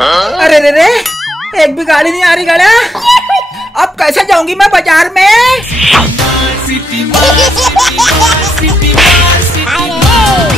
अरे रे रे एक भी गाड़ी नहीं आ रही गाड़ा। अब कैसे जाऊँगी मैं बाज़ार में?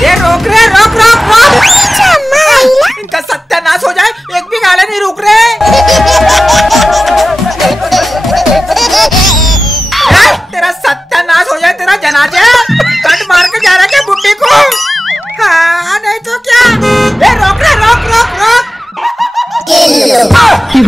ये रोक रहे रोक रोक रोक। इनका सत्यानाश हो जाए, एक भी गाड़ी नहीं रुक रहे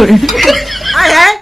है?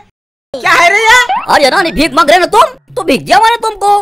क्या है रे ये अरे रानी भीख मांग रहे ना तुम? तो भीख दिया मैंने तुमको।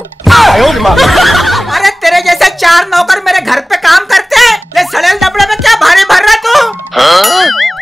अरे तेरे जैसे चार नौकर मेरे घर पे काम करते हैं ये सड़ेल डबड़े में क्या भारी भर रहा तू?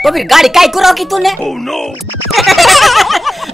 तो फिर गाड़ी काई को रोकी तूने? Oh, no.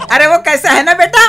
अरे वो कैसा है ना बेटा?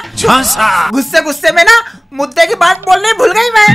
गुस्से गुस्से में ना मुद्दे की बात बोलने भूल गई मैं।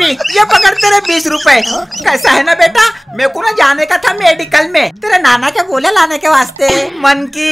भी। ये पकड़ तेरे बीस रुपए। कैसा है ना बेटा? मेरे को ना जाने का था मेडिकल में। तेरे नाना के गोले लाने के वास्ते। मन की।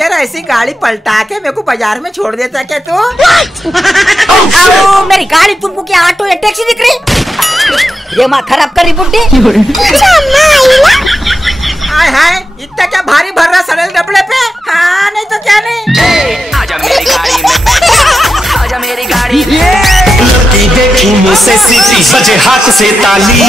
जरा ऐसी गाड़ी पलटा के मेरे को बाज़ार में छोड़ देता क्या तू? आओ, मेरी गाड़ी तुमको क्या ऑटो या टैक्सी दिख रही? ये माँ खराब कर रही बुड्ढी आय। हाय इतना क्या भारी भर रहा सड़ेल डबड़े पे? हाँ नहीं तो क्या नहीं? आजा मेरी गाड़ी में। आजा मेरी गाड़ी में। लड़की देखी मुझसे सीटी बजे हाथ से ताली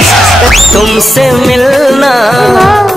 तुमसे मिलना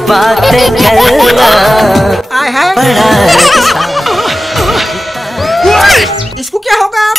बातें करना बड़ा इसको क्या होगा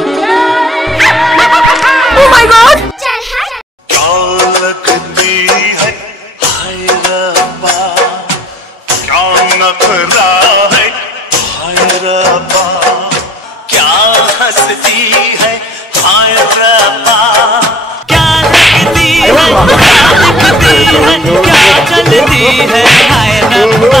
है हाय रब्बा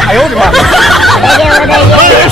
हाय रब्बा।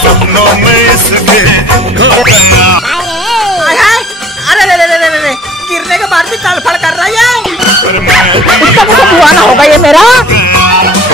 सपनों में इसके घोटना आय हाय। अरे रे रे रे रे रे रे। गिरने के बाद भी तड़फड़ कर रहा है बुआना होगा ये मेरा।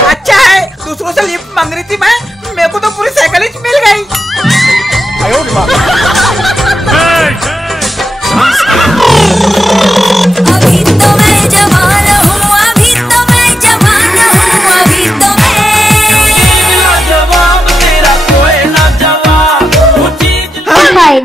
अच्छा है दूसरों से लिफ्ट मांग रही थी मैं। मेरे को तो पूरी साइकिल ही मिल गई। अभी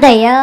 मैं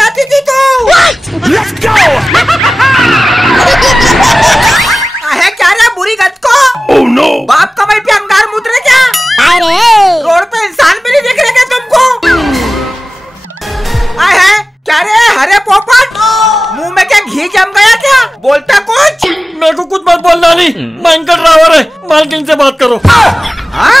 कुछ मत बोल ड्राइवर है मालकिन से बात करो। हाँ?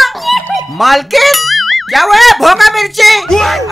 मालकिन? क्या वो है भोगा मिर्ची?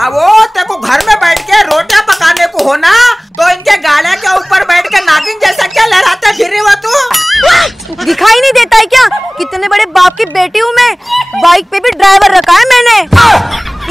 अब वो तेरे को घर में बैठ के रोटियाँ पकाने को होना तो इनके गाले के ऊपर बैठ के नागिन जैसा क्या लहराते फिर रही हो तू? दिखाई नहीं देता है क्या? कितने बड़े बाप की बेटी हूँ मैं। बाइक पे भी ड्राइवर रखा है मैंने।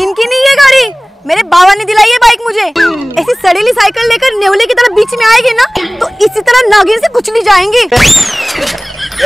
इनकी नहीं है गाड़ी। मेरे बाबा ने दिलाई है बाइक मुझे। ऐसी सड़ीली साइकिल लेकर नेवले की तरफ़ बीच में आएगी ना? तो नागिन से कुचली जाएँगी। ए,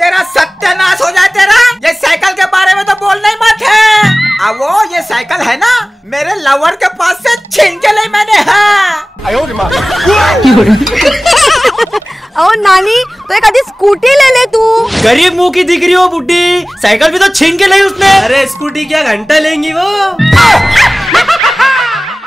तेरा सत्यानाश हो जाए तेरा। ये साइकिल के बारे में तो बोलना ही मत है। अब वो ये साइकिल है ना? मेरे लवर के पास से छीन के ली मैंने हाँ। और नानी तो एक आधी स्कूटी ले ले तू। गरीब मुँह की दिख रही हो बुड्ढी। साइकिल भी तो छीन के लाई उसने। अरे स्कूटी क्या घंटा लेंगी वो?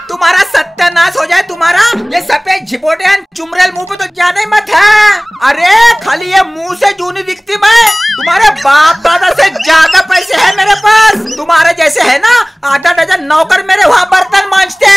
तुम्हारा सत्यानाश हो जाए तुम्हारा। ये सफ़ेद झिपोटियन चुमरेल मुँह पे तो जाना ही मत है। अरे खाली ये मुँह से जूनी दिखती मैं। तुम्हारे बाप दादा से ज़्यादा पैसे है मेरे पास। तुम्हारे जैसे है ना आधा डजन नौकर मेरे वहाँ बर्तन मांझते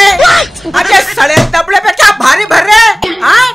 अरे सड़े दबड़े पे क्या भारी भर रहे हाँ?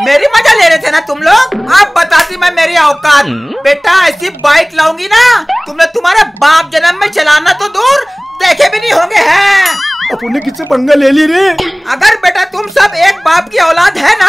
मेरी मज़ा ले रहे थे ना तुम लोग? आप बताती मैं मेरी औकात। बेटा ऐसी बाइक लाऊँगी ना तुमने तुम्हारे बाप जन्म में चलाना तो दूर देखे भी नहीं होंगे हैं। बापू ने किससे पंगा ले ली रे? अगर बेटा तुम सब एक बाप की औलाद है ना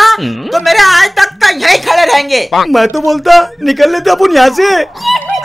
तो मेरे आज तक का यही खड़े रहेंगे। मैं तो बोलता निकल लेते अपन यहाँ से।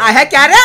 आहे क्या रे?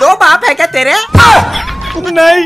दो बाप है क्या तेरे? नहीं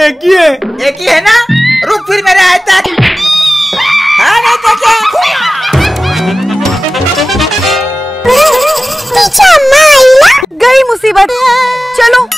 एक ही है। एक ही है ना? रुक फिर मेरे आज तक। हाँ नहीं तो क्या? गई मुसीबत। चलो।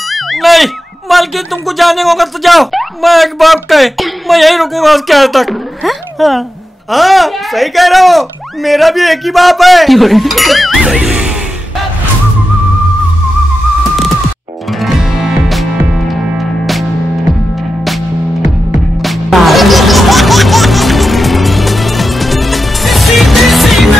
नहीं। मालकिन तुमको जाने होगा तो जाओ। मैं एक बाप कहे मैं यही रुकूँगा उसके आज तक। हाँ? सही कह रहा हो मेरा भी एक ही बाप है।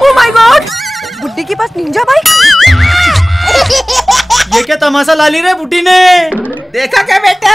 ओ माय गॉड बुड्ढी के पास निंजा क्या तमाशा ला ली रे बुटी ने। देखा क्या बेटा?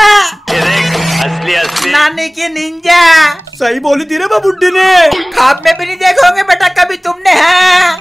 असली असली नानी की निंजा। सही बोली थी रे बा बुड्ढी ने। खाप में भी नहीं देखोगे बेटा कभी तुमने है?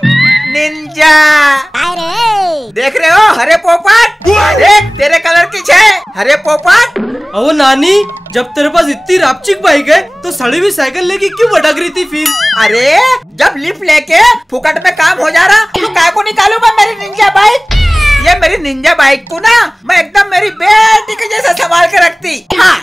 निंजा। अरे देख रहे हो हरे पोपट? देख तेरे कलर की छे हरे पोपट। ओ नानी जब तेरे पास इतनी रापचिक बाइक है तो सड़ी हुई साइकिल लेके क्यों भटक रही थी फिर? अरे जब लिफ्ट लेके फुकट में काम हो जा रहा तो काय को निकालूँगा मेरी निंजा बाइक। ये मेरी निंजा बाइक को ना मैं एकदम मेरी बेटी के जैसा संभाल के रखती। हाँ।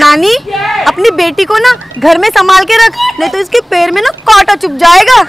नानी अपनी बेटी को ना घर में संभाल के रख नहीं तो इसके पैर में ना कांटा चुप जाएगा।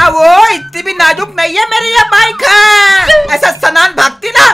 आ वो इतनी भी नाजुक नहीं है मेरी ये बाइक। है ऐसा सनान भागती ना।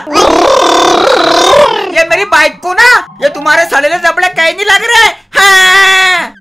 ये मेरी बाइक को ना ये तुम्हारे सड़ेले जबड़े कहीं नहीं लग रहे हैं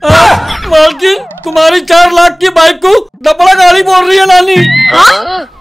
मालकिन तुम्हारी चार लाख की बाइक को दबड़ा गाड़ी बोल रही है नानी?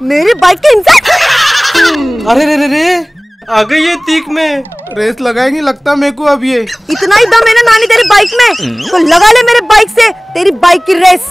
मेरी बाइक के इंसान अरे रे रे रे आ गई ये तीख में। रेस लगाएँगे लगता मेरे को अब ये। इतना ही दम है ना नानी तेरी बाइक में? तो लगा ले मेरे बाइक से तेरी बाइक की रेस।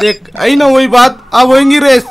देख आई ना वही बात अब होगी रेस।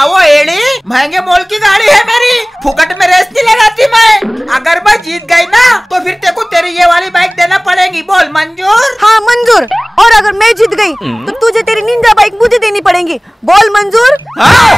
आ वो एड़ी महँगे मोल की गाड़ी है मेरी। फुकट में रेस नहीं लगाती मैं। अगर मैं जीत गई ना तो फिर तेको तेरी ये वाली बाइक देना पड़ेगी। बोल मंजूर। हाँ मंजूर। और अगर मैं जीत गई तो तुझे तेरी निंजा बाइक मुझे देनी पड़ेगी। बोल मंजूर। हाँ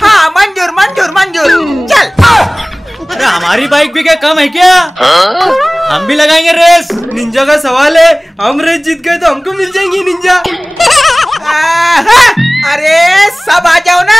हाँ मंजूर मंजूर मंजूर। चल। अरे हमारी बाइक भी क्या कम है क्या? हम भी लगाएँगे रेस निंजा का सवाल है हम रेस जीत गए तो हमको मिल जाएँगी निंजा अरे सब आ जाओ ना।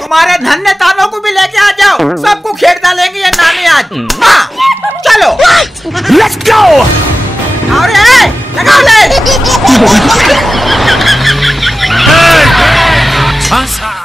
तुम्हारे धन्य तानों को भी लेके आ जाओ। सबको खेत डालेंगे ये नानी आज। हाँ चलो। लेट्स गो अरे लगाओ ले।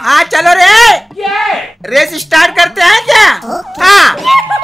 हाँ चलो रे। रेस स्टार्ट करते हैं क्या?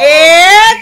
एक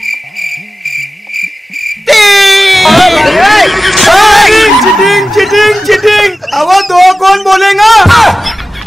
तीन चिटिंग चिटिंग चिटिंग अब दो कौन बोलेगा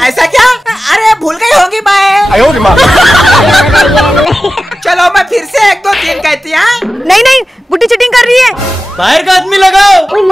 ऐसा क्या अरे भूल गई होगी मैं चलो मैं फिर से एक दो तीन कहती हाँ नहीं नहीं बुढ़ी चीटिंग कर रही है बाहर का आदमी लगाओ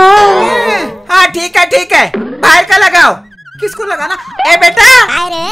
हाँ ठीक है ठीक है बाहर का लगाओ किसको लगाना? ए बेटा!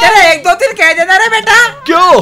अरे एक दो तीन कह देना रे बेटा। क्यों?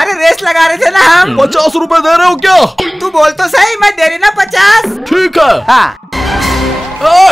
अरे रेस लगा रहे थे ना हम। पचास रूपए दे रहे हो क्या? तू बोल तो सही मैं दे रही ना पचास। ठीक है। हाँ।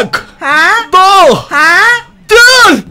एक हाँ। दो हाँ। तीन।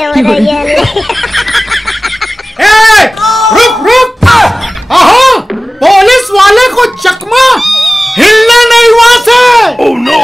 रुक रुक। आहो पुलिस वाले को चकमा हिलना नहीं हुआ से oh, no.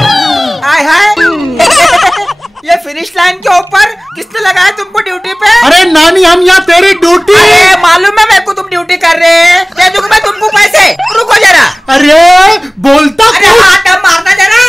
आय हाय। ये फिनिश लाइन के ऊपर किसने लगाया तुमको ड्यूटी पे? अरे नानी हम यहाँ तेरी ड्यूटी अरे मालूम है मेरे को तुम ड्यूटी कर रहे हैं। दे दूँगा मैं तुमको पैसे। रुको जरा। अरे बोलता अरे हाथ मारना जरा।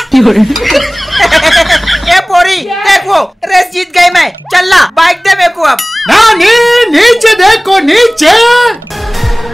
रेस जीत गई मैं। चलना बाइक दे मेरे को अब। नानी नीचे देखो नीचे।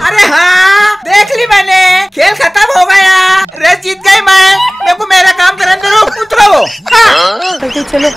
अरे हाँ देख ली मैंने। खेल खत्म हो गया। रेस जीत गई मैं। मेरे को मेरा काम करने दो उतरो। वो हाँ। जल्दी चलो।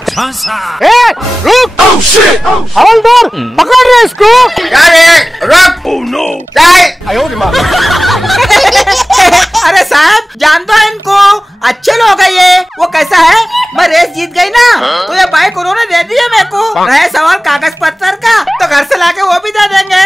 ए, रुक। हवलदार पकड़ रहे इसको। अरे साहब जान दो इनको। अच्छे लोग है ये। वो कैसा है? मैं रेस जीत गई ना तो ये बाइक उन्होंने दे दी है मेरे को। रहे सवाल कागज़ पत्थर का तो घर से लाके वो भी दे देंगे।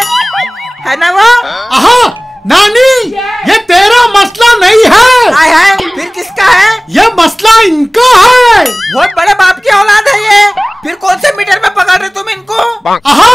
है ना वो? आहा नानी ये तेरा मसला नहीं है। आय है फिर किसका है? ये मसला इनका है। बहुत बड़े बाप की औलाद है ये। फिर कौन से मीटर में पकड़ रहे तुम इनको? आहा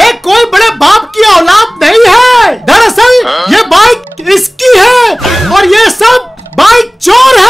ये कोई बड़े बाप की औलाद नहीं है। दरअसल ये बाइक इसकी है और ये सब बाइक चोर है हाँ।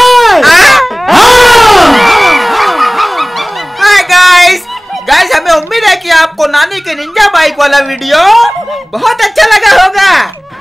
नानी के निंजा बाइक वाला वीडियो बहुत अच्छा लगा होगा।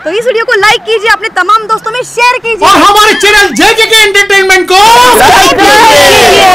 तो इस वीडियो को लाइक कीजिए अपने तमाम दोस्तों में शेयर कीजिए। और हमारे चैनल जेके के एंटरटेनमेंट को लाइक कीजिए।